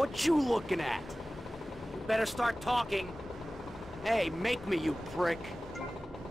What you looking at? You better start talking. Hey, make me, you prick.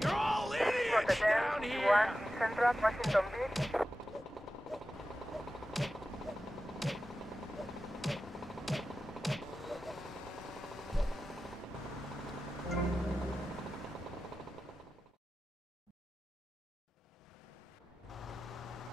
You're all idiots down here! Central Washington Beach.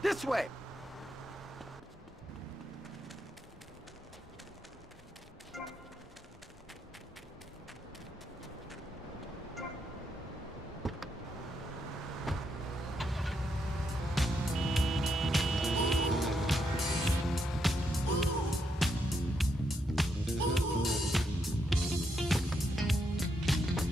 This way!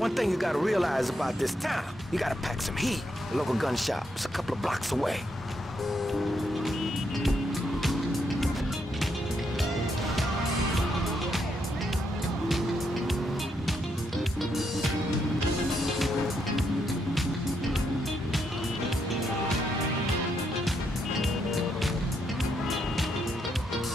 One thing you gotta realize about this town, you gotta pack some heat. The local gun shop's a couple of blocks away.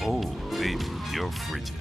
Oh, baby, you're frigid.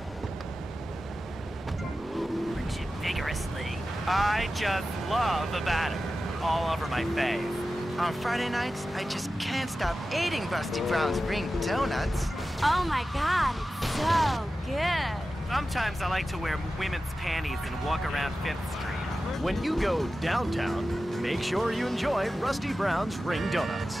Vigorously. I just love a batter. All over my face. On Friday nights, I just can't stop eating Rusty Brown's ring donuts. Oh my god, it's so good. Sometimes I like to wear women's panties and walk around Fifth Street. When you go downtown, make sure you enjoy Rusty Brown's Ring Donuts.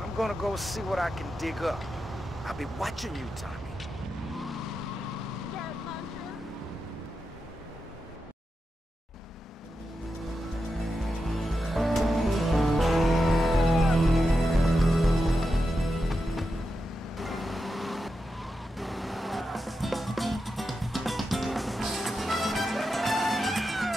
I'm gonna go see what I can dig up. I'll be watching you, Tommy.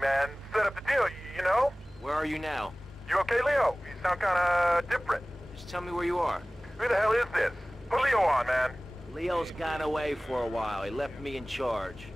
Man. Set up the deal, you, you know? Where are you now? You okay, Leo? You sound kinda different. Just tell me where you are. Who the hell is this? Put Leo on, man. Leo's gone away for a while. He left me in charge.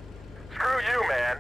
Screw you, man.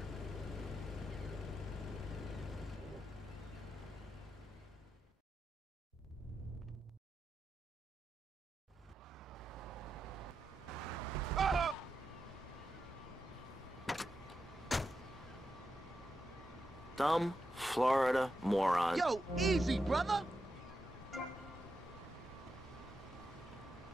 Dumb Florida moron. Yo, easy, brother.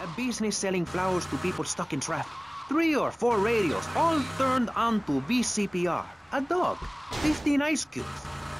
A business selling flowers to people stuck in traffic. Three or four radios, all turned onto VCPR. A dog. 15 ice cubes.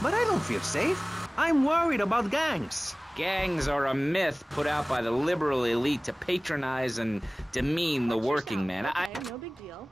But I don't feel safe. I'm worried about gangs. Gangs are a myth put out by the liberal elite to patronize and demean the working man. I, Okay, no big deal.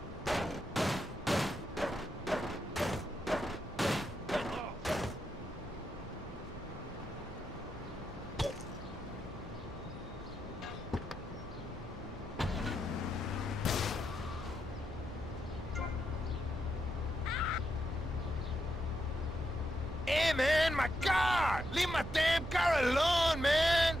My car! Leave my damn car alone, man!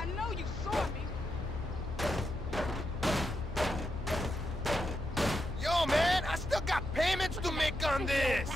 I know you saw me. Yo, man, I still got payments to make on this!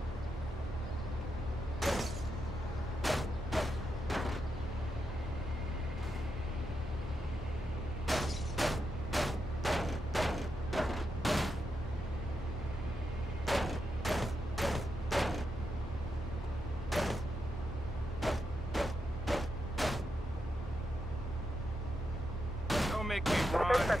Don't make me run. on.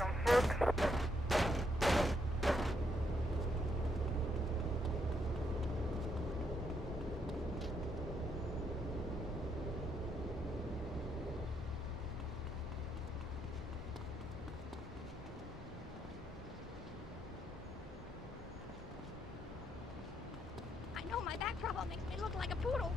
I know my back problem makes me look like a poodle.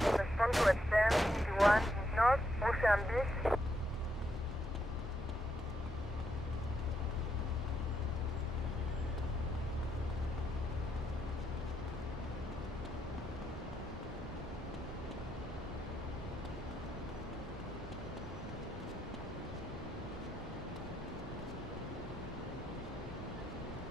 Respond to extend 51 north, Ocean Beach.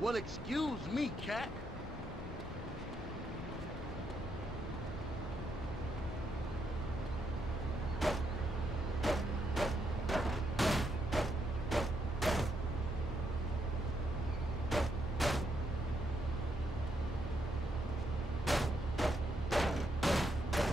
Well, excuse me, cat.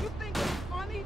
You think it's funny?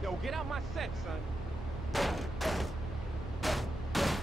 Yo, get out my set, son.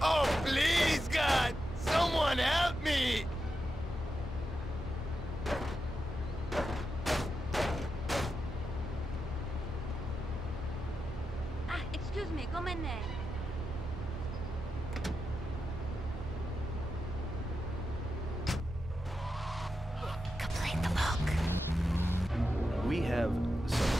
Oh, please, God! Someone help me!